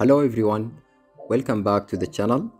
Hello everyone, welcome back to the channel.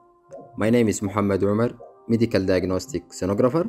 My name is Muhammad Umar, medical diagnostic sonographer.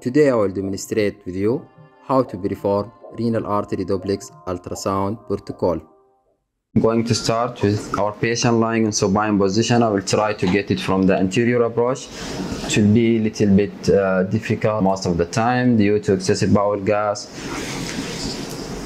Today I will demonstrate with you how to perform renal artery duplex ultrasound protocol. I'm going to start with our patient lying in supine position. I will try to get it from the anterior approach. It will be a little bit uh, difficult most of the time due to excessive bowel gas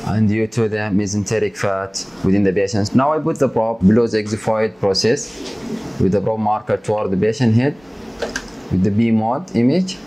and due to the mesenteric fat within the patient. Now I put the probe below the xiphoid process with the probe marker toward the patient head with the B mode image.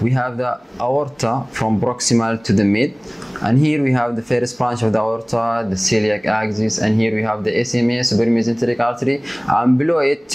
We have the aorta from proximal to the mid and here we have the first branch of the aorta, the celiac axis and here we have the SMA, supramesenteric artery and below it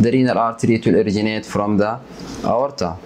the renal artery will originate from the aorta.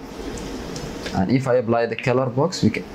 And if I apply the color box, we can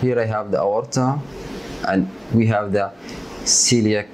here I have the aorta and we have the celiac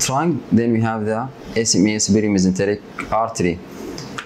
trunk. Then we have the SMA supramesenteric artery.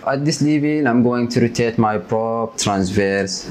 At this level I'm going to rotate my probe transverse.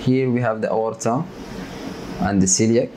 Here we have the aorta and the celiac.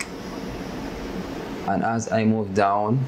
And as I move down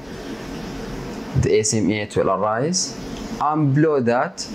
the SMA will arise. And below that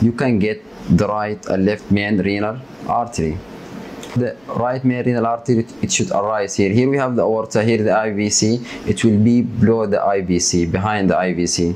you can get the right and left main renal artery. The right main renal artery, it should arise here. Here we have the aorta, here the IVC. It will be below the IVC, behind the IVC.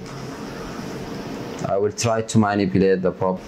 I will try to manipulate the probe.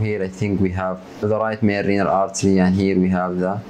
Here I think we have the right main renal artery and here we have the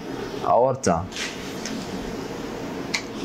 aorta.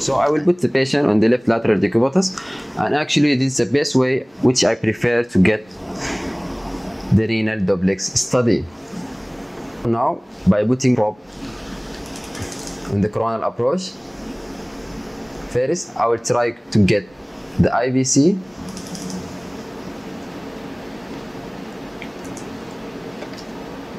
So I will put the patient on the left lateral decubitus and actually this is the best way which I prefer to get the renal duplex study. Now by putting probe in the coronal approach, first I will try to get the IVC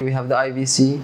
we have the IVC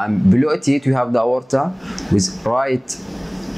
and below it you have the aorta with right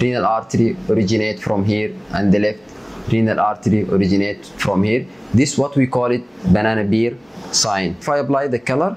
renal artery originate from here and the left renal artery originate from here. This what we call it banana peel sign. If i apply the color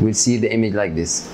we'll see the image like this.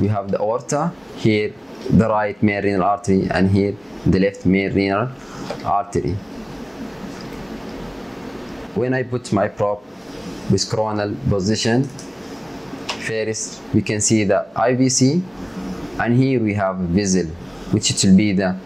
We have the aorta here the right main renal artery and here the left main renal artery. When I put my probe with coronal position, first we can see the IVC and here we have vessel which it will be the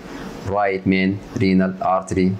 right main renal artery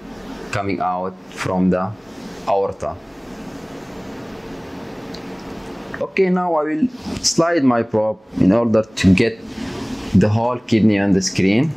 coming out from the aorta. Okay, now I will slide my probe in order to get the whole kidney on the screen.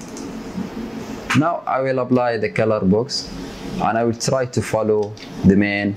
Now I will apply the color box and I will try to follow the main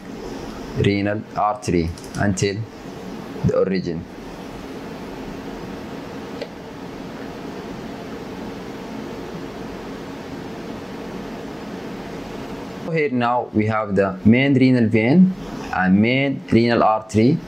renal artery until the origin. Here now we have the main renal vein and main renal artery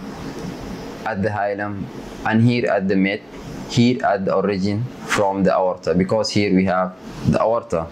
at the hilum and here at the mid here at the origin from the aorta because here we have the aorta.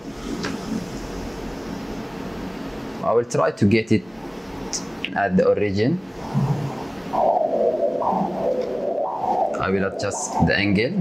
I will try to get it at the origin. I will adjust the angle.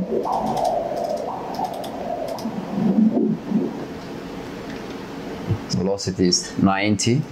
Velocity is 90.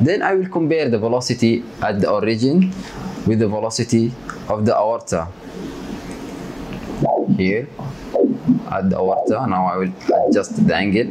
Then I will compare the velocity at the origin with the velocity of the aorta here at the aorta. Now I will adjust the angle.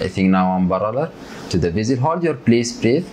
I think now I'm parallel to the vessel. Hold your place breath.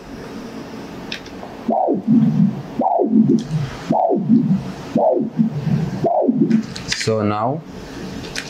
So now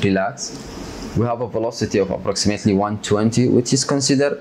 relax. We have a velocity of approximately 120 which is considered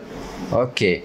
okay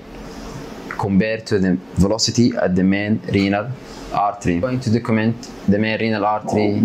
compared to the velocity at the main renal artery. Going to document the main renal artery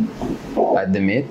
at the mid,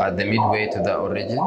at the midway to the origin.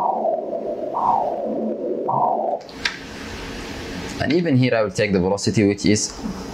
and even here I will take the velocity which is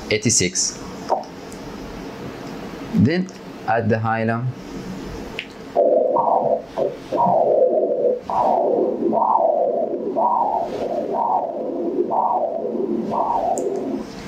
86 then at the hilum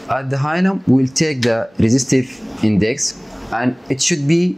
at the hilum we'll take the resistive index and it should be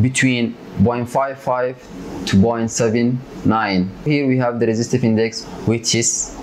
between 0.55 to 0.79 here we have the resistive index which is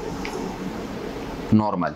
normal.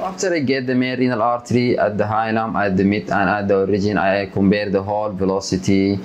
After I get the main renal artery at the hilum, at the mid and at the origin, I compare the whole velocity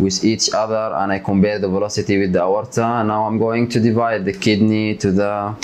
with each other and I compare the velocity with the aorta. Now I'm going to divide the kidney to the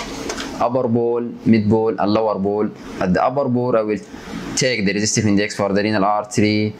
upper pole, mid pole and lower pole. At the upper pole I will take the resistive index for the renal artery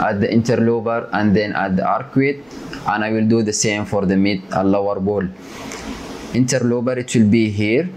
at the interlobar and then at the arcuate and I will do the same for the mid and lower pole. Interlobar it will be here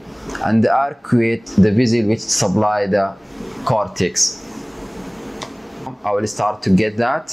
and the arcuate the vessel which supply the cortex. I will start to get that.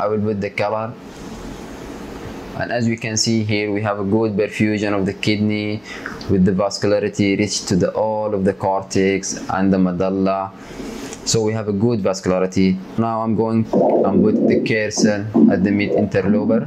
I will put the color and as we can see here we have a good perfusion of the kidney with the vascularity reached to the all of the cortex and the medulla. So we have a good vascularity. Now i'm going and put the cursor at the mid interlobar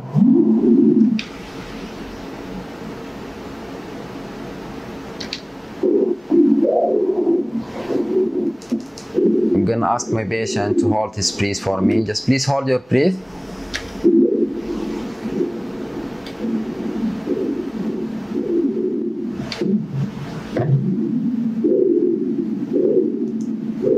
gonna ask my patient to hold his breath for me. Just please hold your breath.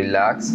Relax.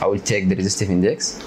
I will take the resistive index.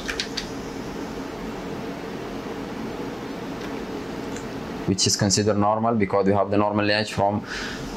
Which is considered normal because we have the normal range from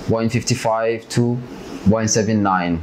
155 to 179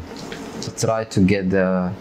to try to get the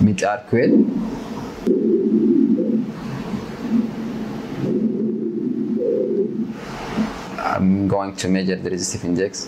mid arcuate I'm going to measure the resistive index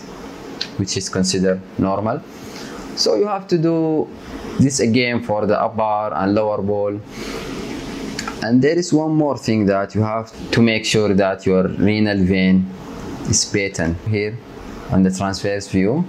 which is considered normal. So you have to do this again for the upper and lower pole. And there is one more thing that you have to make sure that your renal vein is patent here on the transverse view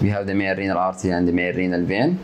we have the main renal artery and the main renal vein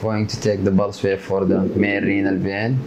going to take the pulse wave for the main renal vein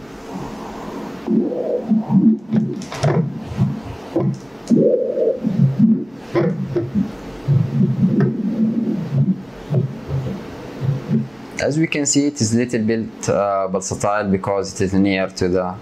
as we can see it is a little bit uh, pulsatile because it is near to the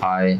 high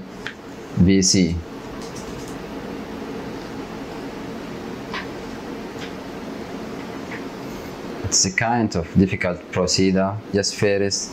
it's a kind of difficult procedure. Just first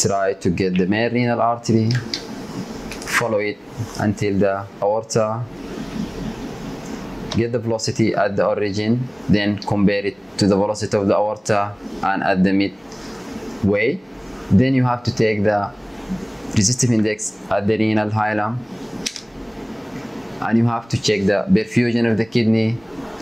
try to get the main renal artery follow it until the aorta get the velocity at the origin then compare it to the velocity of the aorta and at the midway. Then you have to take the resistive index at the renal hilum and you have to check the perfusion of the kidney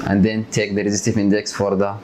and then take the resistive index for the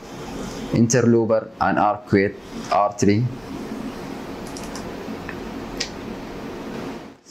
interlobar and arcuate artery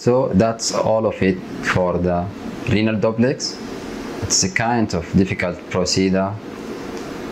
so that's all of it for the renal duplex. It's a kind of difficult procedure.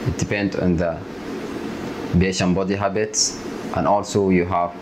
It depends on the patient body habitus and also you have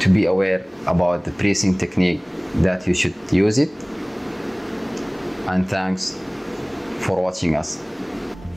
to be aware about the breathing technique that you should use it. And thanks for watching us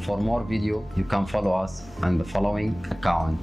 for more video you can follow us on the following account